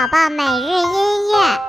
宝宝每日音乐。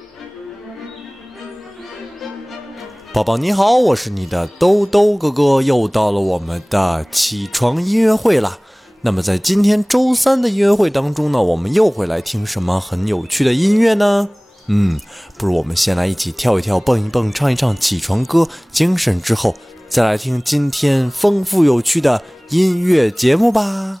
宝宝你好，我是你的兜兜哥哥，又到了我们的起床音乐会啦。那么在今天周三的音乐会当中呢，我们又会来听什么很有趣的音乐呢？嗯，不如我们先来一起跳一跳、蹦一蹦、唱一唱起床歌，精神之后再来听今天丰富有趣的音乐节目吧。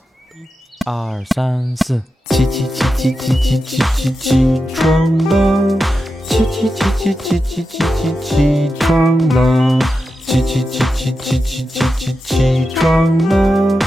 二三四，起起起起起起起起起床了，起起起起起起起起起床了，起起起起起起起起起床了，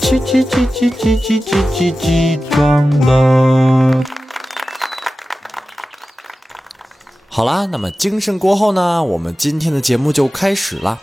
起起起起起起起起起床了。好啦，那么精神过后呢，我们今天的节目就开始啦。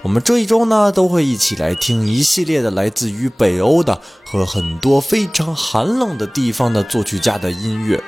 我们这一周呢，都会一起来听一系列的来自于北欧的和很多非常寒冷的地方的作曲家的音乐。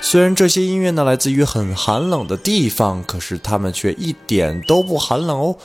虽然这些音乐呢来自于很寒冷的地方，可是他们却一点都不寒冷哦。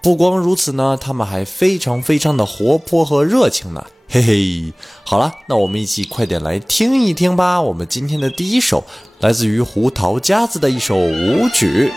不光如此呢，他们还非常非常的活泼和热情呢。嘿嘿，好了，那我们一起快点来听一听吧。我们今天的第一首来自于胡桃夹子的一首舞曲。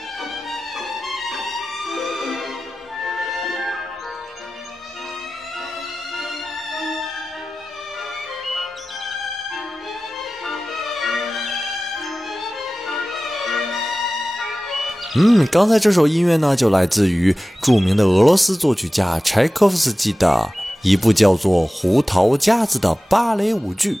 嗯，刚才这首音乐呢，就来自于著名的俄罗斯作曲家柴可夫斯基的一部叫做《胡桃夹子》的芭蕾舞剧。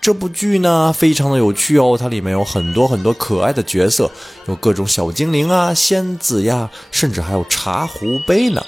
这部剧呢，非常的有趣哦，它里面有很多很多可爱的角色，有各种小精灵啊、仙子呀，甚至还有茶壶杯呢。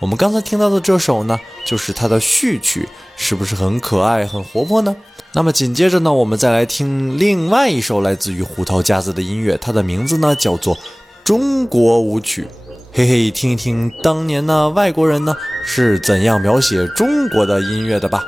我们刚才听到的这首呢，就是它的序曲，是不是很可爱、很活泼呢？那么紧接着呢，我们再来听另外一首来自于胡桃夹子的音乐，它的名字呢叫做。中国舞曲，嘿嘿，听一听当年的外国人呢是怎样描写中国的音乐的吧。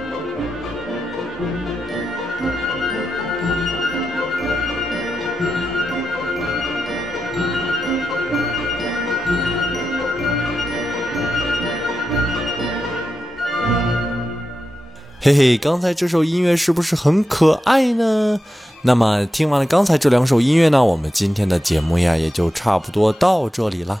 嘿嘿刚才这首音乐是不是很可爱呢？那么听完了刚才这两首音乐呢我们今天的节目呀也就差不多到这里了。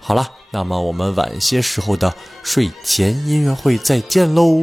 好了那么我们晚些时候的睡前音乐会再见喽。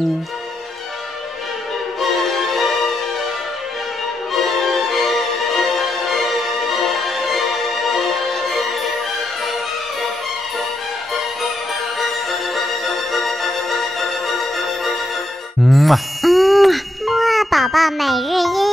嗯嘛。嗯，木宝宝每日音